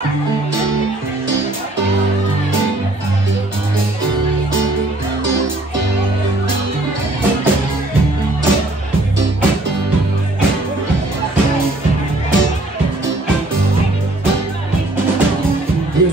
Here's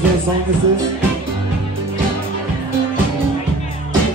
what song this is.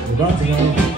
You're about to know.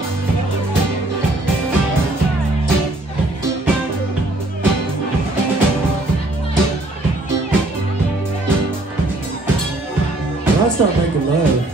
Start making love,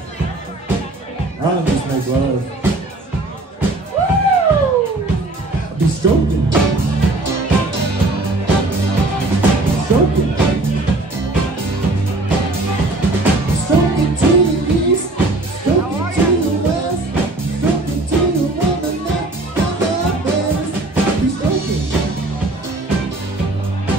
I don't just make love. I'll be. Stroking.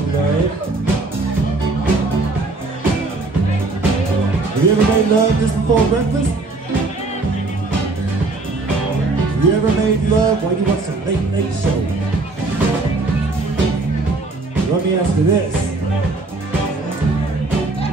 Love? Have you ever made love just before breakfast? Have you ever made love while you watch some late late show? Let me ask you this.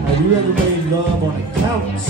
Have you ever made love on a couch?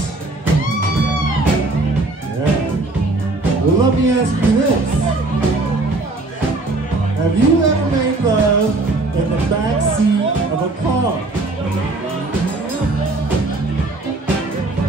Yeah. Well, let me ask you this. Have you ever made love in the back seat of a car?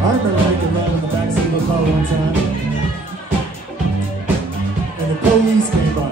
I remember making love in the back seat of a car one time. And the police came by.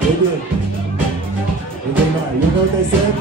They did. They came by. You know what they said?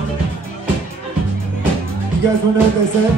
You guys wanna know what they said?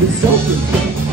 Be soaking.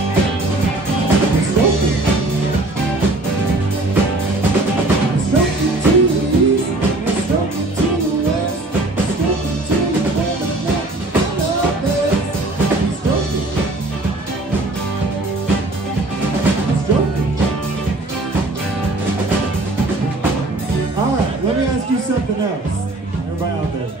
You something else. Everybody out there.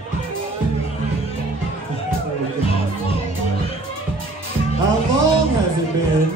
How long has it been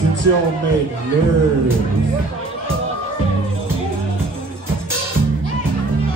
since y'all made love?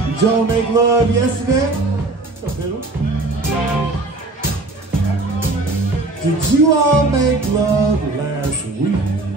Did y'all make love yesterday? Did you all make love last week?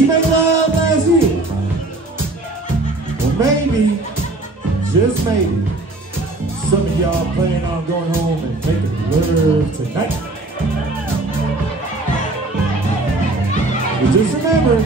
You make love last week? Well, maybe, just maybe, some of y'all plan on going home and making love tonight. But just remember,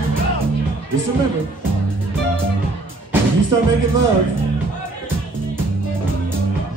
just remember, when you start making love,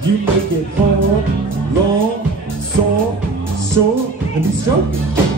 you make it hard, long, soft, short, and be stroking.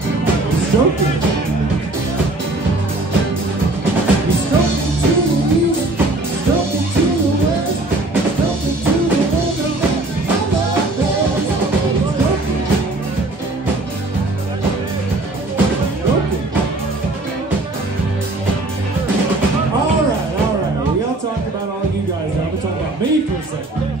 Guys. Now we're talking about me for a second.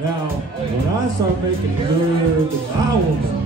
Now, when I start making love I my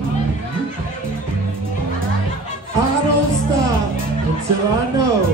until I know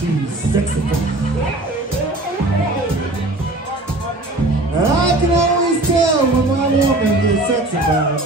she's sexy. I can always tell when my woman gets sexified.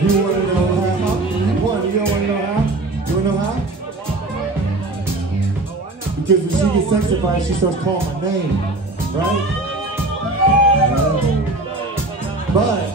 You wanna know how? What? You wanna know how? You wanna know how? Because when she gets sexified, she starts calling my name, right? But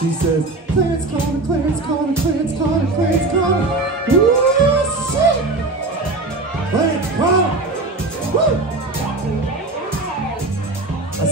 she says, Clarence Carter, Clarence Carter, Clarence Carter, Clarence Carter.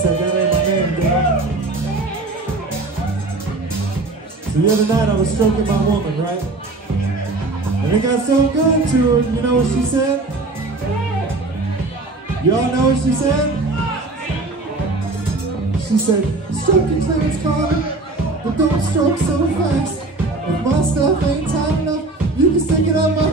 So the other night I was stroking my woman, right? And it got so good to her, you know what she said? Y'all know what she said? She said, stroke your Clarence, but don't stroke so fast. If my stuff ain't tight enough, you can stick it up my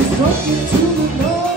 He's to the Lord.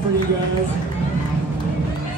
for you guys.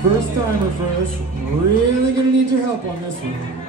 First timer for us. Really gonna need your help on this one.